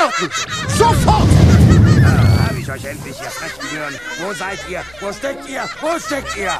Garten! Sofort! Ah, hab ich euch endlich, ihr frechen hören. Wo seid ihr? Wo steckt ihr? Wo steckt ihr?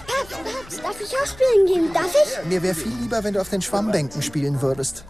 Darf ich auch spielen gehen? Darf ich? Mir wäre viel lieber, wenn du auf den Schwammbänken spielen würdest.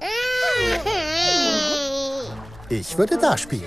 Ah. Ich würde da spielen.